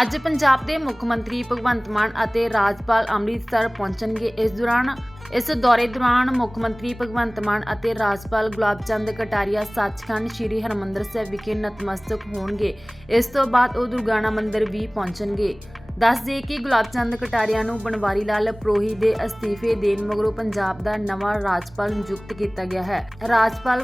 ਅੱਜ ਪੰਜਾਬ ਦੇ ਮੁੱਖ ਮੰਤਰੀ ਭਗਵੰਤ ਮਾਨ ਅਤੇ ਰਾਜਪਾਲ ਅੰਮ੍ਰਿਤਸਰ ਪਹੁੰਚਣਗੇ। ਇਸ ਦੌਰਾਨ, ਇਸ ਦੌਰੇ ਦੌਰਾਨ ਮੁੱਖ ਮੰਤਰੀ ਭਗਵੰਤ ਮਾਨ ਅਤੇ ਰਾਜਪਾਲ ਗੁਲਾਬ ਚੰਦ ਕਟਾਰੀਆ ਸੱਚਖੰਡ ਸ੍ਰੀ ਹਰਮੰਦਰ ਸਾਹਿਬ ਵਿਖੇ ਨਤਮਸਤਕ ਹੋਣਗੇ। ਇਸ ਤੋਂ ਬਾਅਦ ਉਹ ਦੁਰਗਾਣਾ ਮੰਦਿਰ ਵੀ ਪਹੁੰਚਣਗੇ। ਦੱਸ ਦੇ ਕਿ ਗੁਲਾਬ ਚੰਦ ਕਟਾਰੀਆ ਨੂੰ ਬਨਵਾਰੀ ਲਾਲ ਪ੍ਰੋਹੀ ਦੇ ਅਸਤੀਫੇ ਦੇਣ ਮਗਰੋਂ ਪੰਜਾਬ ਦਾ ਨਵਾਂ ਰਾਜਪਾਲ ਨਿਯੁਕਤ ਕੀਤਾ ਗਿਆ ਹੈ। ਰਾਜਪਾਲ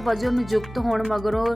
ਵਜੋਂ ਨਿਯੁਕਤ ਹੋਣ ਮਗਰੋਂ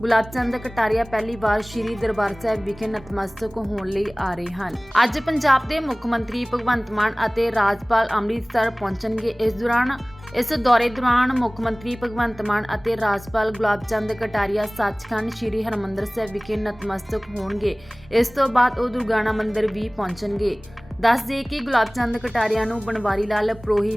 ਗੁਲਾਬ ਚੰਦ ਕਟਾਰੀਆ ਪਹਿਲੀ ਵਾਰ ਸ੍ਰੀ ਦਰਬਾਰ ਸਾਹਿਬ ਵਿਖੇ ਨਤਮਸਤਕ ਹੋਣ ਲਈ ਆ ਰਹੇ ਹਨ। ਅੱਜ ਪੰਜਾਬ ਦੇ ਮੁੱਖ ਮੰਤਰੀ ਭਗਵੰਤ ਮਾਨ ਅਤੇ ਰਾਜਪਾਲ ਅੰਮ੍ਰਿਤਸਰ ਪਹੁੰਚਣਗੇ। ਇਸ ਦੌਰਾਨ, ਇਸ ਦੌਰੇ ਦੌਰਾਨ ਮੁੱਖ ਮੰਤਰੀ ਭਗਵੰਤ ਮਾਨ ਅਤੇ ਰਾਜਪਾਲ ਗੁਲਾਬ ਚੰਦ ਕਟਾਰੀਆ ਸੱਚਖੰਡ ਸ੍ਰੀ ਹਰਮੰਦਰ ਸਾਹਿਬ ਵਿਖੇ ਨਤਮਸਤਕ ਹੋਣਗੇ। ਇਸ ਤੋਂ ਬਾਅਦ ਉਹ ਦੁਰਗਾਣਾ ਮੰਦਿਰ ਵੀ ਪਹੁੰਚਣਗੇ। ਦੱਸ ਦੇ ਕਿ ਗੁਲਾਬ ਚੰਦ ਕਟਾਰੀਆ ਨੂੰ ਬਨਵਾਰੀ ਲਾਲ ਪ੍ਰੋਹੀ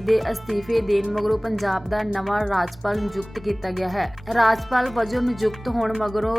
ਦੇ ਅਸਤੀਫੇ ਦੇਣ ਮਗਰੋਂ ਪੰਜਾਬ ਦਾ ਨਵਾਂ ਰਾਜਪਾਲ ਨਿਯੁਕਤ ਕੀਤਾ ਗਿਆ ਹੈ। ਰਾਜਪਾਲ ਵਜੋਂ ਨਿਯੁਕਤ ਹੋਣ ਮਗਰੋਂ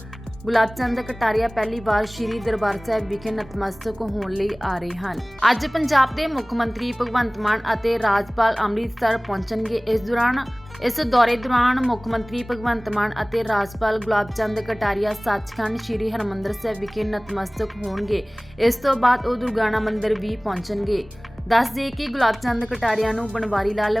ਗੁਲਾਬ ਚੰਦ ਕਟਾਰੀਆ ਪਹਿਲੀ ਵਾਰ ਸ੍ਰੀ ਦਰਬਾਰ ਸਾਹਿਬ ਵਿਖੇ ਨਤਮਸਤਕ ਹੋਣ ਲਈ ਆ ਰਹੇ ਹਨ। ਅੱਜ ਪੰਜਾਬ ਦੇ ਮੁੱਖ ਮੰਤਰੀ ਭਗਵੰਤ ਮਾਨ ਅਤੇ ਰਾਜਪਾਲ ਅੰਮ੍ਰਿਤਸਰ ਪਹੁੰਚਣਗੇ। ਇਸ ਦੌਰਾਨ, ਇਸ ਦੌਰੇ ਦੌਰਾਨ ਮੁੱਖ ਮੰਤਰੀ ਭਗਵੰਤ ਮਾਨ ਅਤੇ ਰਾਜਪਾਲ ਗੁਲਾਬ ਚੰਦ ਕਟਾਰੀਆ ਸੱਚਖੰਡ ਸ੍ਰੀ ਹਰਮੰਦਰ ਸਾਹਿਬ ਵਿਖੇ ਨਤਮਸਤਕ ਹੋਣਗੇ। ਇਸ ਤੋਂ ਬਾਅਦ ਉਹ ਦੁਰਗਾਣਾ ਮੰਦਿਰ ਵੀ ਪਹੁੰਚਣਗੇ। ਦੱਸ ਦੇ ਕਿ ਗੁਲਾਬ ਚੰਦ ਕਟਾਰੀਆ ਨੂੰ ਬਣਵਾਰੀ ਲਾਲ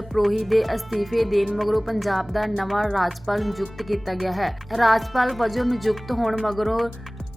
ਪ੍ਰੋਹੀ ਦੇ ਅਸਤੀਫੇ ਦੇਣ ਮਗਰੋਂ ਪੰਜਾਬ ਦਾ ਨਵਾਂ ਰਾਜਪਾਲ ਨਿਯੁਕਤ ਕੀਤਾ ਗਿਆ ਹੈ। ਰਾਜਪਾਲ ਵਜੋਂ ਨਿਯੁਕਤ ਹੋਣ ਮਗਰੋਂ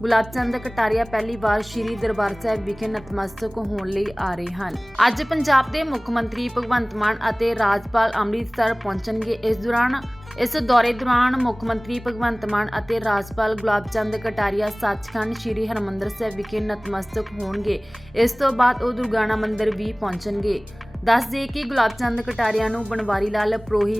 ਗੁਲਾਬ ਚੰਦ ਕਟਾਰੀਆ ਪਹਿਲੀ ਵਾਰ ਸ੍ਰੀ ਦਰਬਾਰ ਸਾਹਿਬ ਵਿਖੇ ਨਤਮਸਤਕ ਹੋਣ ਲਈ ਆ ਰਹੇ ਹਨ। ਅੱਜ ਪੰਜਾਬ ਦੇ ਮੁੱਖ ਮੰਤਰੀ ਭਗਵੰਤ ਮਾਨ ਅਤੇ ਰਾਜਪਾਲ ਅੰਮ੍ਰਿਤਸਰ ਪਹੁੰਚਣਗੇ। ਇਸ ਦੌਰਾਨ ਇਸ ਦੌਰੇ ਦੌਰਾਨ ਮੁੱਖ ਮੰਤਰੀ ਭਗਵੰਤ ਮਾਨ ਅਤੇ ਰਾਜਪਾਲ ਗੁਲਾਬ ਚੰਦ ਕਟਾਰੀਆ ਸੱਚਖੰਡ ਸ੍ਰੀ ਹਰਮੰਦਰ ਸਾਹਿਬ ਵਿਖੇ ਨਤਮਸਤਕ ਹੋਣਗੇ। ਇਸ ਤੋਂ ਬਾਅਦ ਉਹ ਦੁਰਗਾਣਾ ਮੰਦਿਰ ਵੀ ਪਹੁੰਚਣਗੇ। ਦੱਸ ਦੇ ਕਿ ਗੁਲਾਬ ਚੰਦ ਕਟਾਰੀਆ ਨੂੰ ਬਨਵਾਰੀ ਲਾਲ ਪ੍ਰੋਹੀ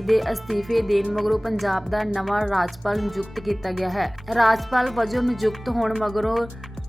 ਦੇ ਅਸਤੀਫੇ ਦੇਣ ਮਗਰੋਂ ਪੰਜਾਬ ਦਾ ਨਵਾਂ ਰਾਜਪਾਲ ਨਿਯੁਕਤ ਕੀਤਾ ਗਿਆ ਹੈ। ਰਾਜਪਾਲ ਵਜੋਂ ਨਿਯੁਕਤ ਹੋਣ ਮਗਰੋਂ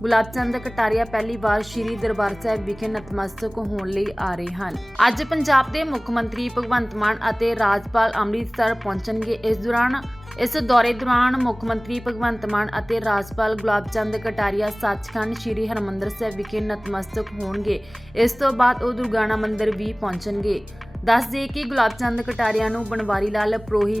ਗੁਲਾਬ ਚੰਦ ਕਟਾਰੀਆ ਪਹਿਲੀ ਵਾਰ ਸ੍ਰੀ ਦਰਬਾਰ ਸਾਹਿਬ ਵਿਖੇ ਨਤਮਸਤਕ ਹੋਣ ਲਈ ਆ ਰਹੇ ਹਨ। ਅੱਜ ਪੰਜਾਬ ਦੇ ਮੁੱਖ ਮੰਤਰੀ ਭਗਵੰਤ ਮਾਨ ਅਤੇ ਰਾਜਪਾਲ ਅੰਮ੍ਰਿਤਸਰ ਪਹੁੰਚਣਗੇ। ਇਸ ਦੌਰਾਨ, ਇਸ ਦੌਰੇ ਦੌਰਾਨ ਮੁੱਖ ਮੰਤਰੀ ਭਗਵੰਤ ਮਾਨ ਅਤੇ ਰਾਜਪਾਲ ਗੁਲਾਬ ਚੰਦ ਕਟਾਰੀਆ ਸੱਚਖੰਡ ਸ੍ਰੀ ਹਰਮੰਦਰ ਸਾਹਿਬ ਵਿਖੇ ਨਤਮਸਤਕ ਹੋਣਗੇ। ਇਸ ਤੋਂ ਬਾਅਦ ਉਹ ਦੁਰਗਾਣਾ ਮੰਦਿਰ ਵੀ ਪਹੁੰਚਣਗੇ। ਦੱਸ ਦੇ ਕਿ ਗੁਲਾਬ ਚੰਦ ਕਟਾਰੀਆ ਨੂੰ ਬਨਵਾਰੀ ਲਾਲ ਪ੍ਰੋਹੀ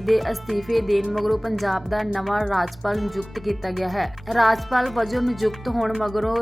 ਦੇ ਅਸਤੀਫੇ ਦੇਣ ਮਗਰੋਂ ਪੰਜਾਬ ਦਾ ਨਵਾਂ ਰਾਜਪਾਲ ਨਿਯੁਕਤ ਕੀਤਾ ਗਿਆ ਹੈ। ਰਾਜਪਾਲ ਵਜੋਂ ਨਿਯੁਕਤ ਹੋਣ ਮਗਰੋਂ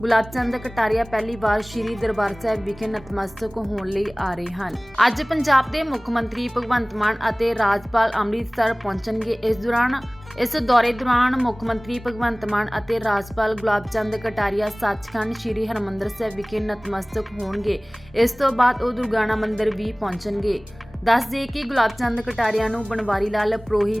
ਗੁਲਾਬ ਚੰਦ ਕਟਾਰੀਆ ਪਹਿਲੀ ਵਾਰ ਸ੍ਰੀ ਦਰਬਾਰ ਸਾਹਿਬ ਵਿਖੇ ਨਤਮਸਤਕ ਹੋਣ ਲਈ ਆ ਰਹੇ ਹਨ। ਅੱਜ ਪੰਜਾਬ ਦੇ ਮੁੱਖ ਮੰਤਰੀ ਭਗਵੰਤ ਮਾਨ ਅਤੇ ਰਾਜਪਾਲ ਅੰਮ੍ਰਿਤਸਰ ਪਹੁੰਚਣਗੇ। ਇਸ ਦੌਰਾਨ, ਇਸ ਦੌਰੇ ਦੌਰਾਨ ਮੁੱਖ ਮੰਤਰੀ ਭਗਵੰਤ ਮਾਨ ਅਤੇ ਰਾਜਪਾਲ ਗੁਲਾਬ ਚੰਦ ਕਟਾਰੀਆ ਸੱਚਖੰਡ ਸ੍ਰੀ ਹਰਮੰਦਰ ਸਾਹਿਬ ਵਿਖੇ ਨਤਮਸਤਕ ਹੋਣਗੇ। ਇਸ ਤੋਂ ਬਾਅਦ ਉਹ ਦੁਰਗਾਣਾ ਮੰਦਿਰ ਵੀ ਪਹੁੰਚਣਗੇ। ਦੱਸ ਦੇ ਕਿ ਗੁਲਾਬ ਚੰਦ ਕਟਾਰੀਆ ਨੂੰ ਬਣਵਾਰੀ ਲਾਲ ਪ੍ਰੋਹੀ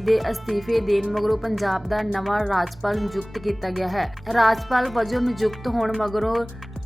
ਦੇ ਅਸਤੀਫੇ ਦੇਣ ਮਗਰੋਂ ਪੰਜਾਬ ਦਾ ਨਵਾਂ ਰਾਜਪਾਲ ਨਿਯੁਕਤ ਕੀਤਾ ਗਿਆ ਹੈ। ਰਾਜਪਾਲ ਵਜੋਂ ਨਿਯੁਕਤ ਹੋਣ ਮਗਰੋਂ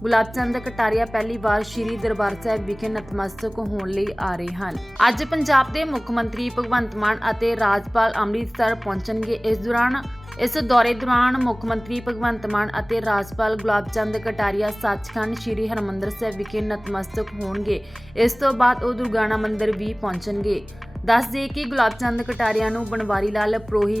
ਗੁਲਾਬ ਚੰਦ ਕਟਾਰੀਆ ਪਹਿਲੀ ਵਾਰ ਸ੍ਰੀ ਦਰਬਾਰ ਸਾਹਿਬ ਵਿਖੇ ਨਤਮਸਤਕ ਹੋਣ ਲਈ ਆ ਰਹੇ ਹਨ। ਅੱਜ ਪੰਜਾਬ ਦੇ ਮੁੱਖ ਮੰਤਰੀ ਭਗਵੰਤ ਮਾਨ ਅਤੇ ਰਾਜਪਾਲ ਅੰਮ੍ਰਿਤਸਰ ਪਹੁੰਚਣਗੇ। ਇਸ ਦੌਰਾਨ ਇਸ ਦੌਰੇ ਦੌਰਾਨ ਮੁੱਖ ਮੰਤਰੀ ਭਗਵੰਤ ਮਾਨ ਅਤੇ ਰਾਜਪਾਲ ਗੁਲਾਬ ਚੰਦ ਕਟਾਰੀਆ ਸੱਚਖੰਡ ਸ੍ਰੀ ਹਰਮੰਦਰ ਸਾਹਿਬ ਵਿਖੇ ਨਤਮਸਤਕ ਹੋਣਗੇ। ਇਸ ਤੋਂ ਬਾਅਦ ਉਹ ਦੁਰਗਾਣਾ ਮੰਦਿਰ ਵੀ ਪਹੁੰਚਣਗੇ। ਦੱਸ ਦੇ ਕਿ ਗੁਲਾਬ ਚੰਦ ਕਟਾਰੀਆ ਨੂੰ ਬਨਵਾਰੀ ਲਾਲ ਪ੍ਰੋਹੀ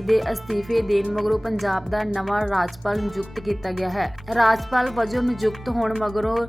ਦੇ ਅਸਤੀਫੇ ਦੇਣ ਮਗਰੋਂ ਪੰਜਾਬ ਦਾ ਨਵਾਂ ਰਾਜਪਾਲ ਨਿਯੁਕਤ ਕੀਤਾ ਗਿਆ ਹੈ। ਰਾਜਪਾਲ ਵਜੋਂ ਨਿਯੁਕਤ ਹੋਣ ਮਗਰੋਂ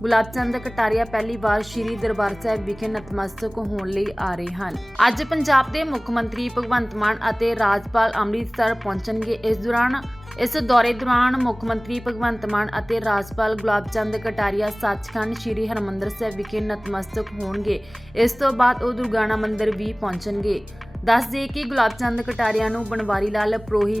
ਗੁਲਾਬ ਚੰਦ ਕਟਾਰੀਆ ਪਹਿਲੀ ਵਾਰ ਸ੍ਰੀ ਦਰਬਾਰ ਸਾਹਿਬ ਵਿਖੇ ਨਤਮਸਤਕ ਹੋਣ ਲਈ ਆ ਰਹੇ ਹਨ। ਅੱਜ ਪੰਜਾਬ ਦੇ ਮੁੱਖ ਮੰਤਰੀ ਭਗਵੰਤ ਮਾਨ ਅਤੇ ਰਾਜਪਾਲ ਅੰਮ੍ਰਿਤਸਰ ਪਹੁੰਚਣਗੇ। ਇਸ ਦੌਰਾਨ, ਇਸ ਦੌਰੇ ਦੌਰਾਨ ਮੁੱਖ ਮੰਤਰੀ ਭਗਵੰਤ ਮਾਨ ਅਤੇ ਰਾਜਪਾਲ ਗੁਲਾਬ ਚੰਦ ਕਟਾਰੀਆ ਸੱਚਖੰਡ ਸ੍ਰੀ ਹਰਮੰਦਰ ਸਾਹਿਬ ਵਿਖੇ ਨਤਮਸਤਕ ਹੋਣਗੇ। ਇਸ ਤੋਂ ਬਾਅਦ ਉਹ ਦੁਰਗਾਣਾ ਮੰਦਿਰ ਵੀ ਪਹੁੰਚਣਗੇ। ਦੱਸ ਦੇ ਕਿ ਗੁਲਾਬ ਚੰਦ ਕਟਾਰੀਆ ਨੂੰ ਬਨਵਾਰੀ ਲਾਲ ਪ੍ਰੋਹੀ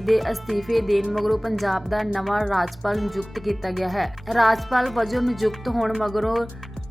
ਦੇ ਅਸਤੀਫੇ ਦੇਣ ਮਗਰੋਂ ਪੰਜਾਬ ਦਾ ਨਵਾਂ ਰਾਜਪਾਲ ਨਿਯੁਕਤ ਕੀਤਾ ਗਿਆ ਹੈ। ਰਾਜਪਾਲ ਵਜੋਂ ਨਿਯੁਕਤ ਹੋਣ ਮਗਰੋਂ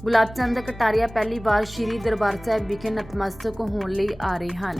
ਗੁਲਾਬ ਚੰਦ ਕਟਾਰੀਆ ਪਹਿਲੀ ਵਾਰ ਸ੍ਰੀ ਦਰਬਾਰ ਸਾਹਿਬ ਵਿਖੇ ਨਤਮਸਤਕ ਹੋਣ ਲਈ ਆ ਰਹੇ ਹਨ।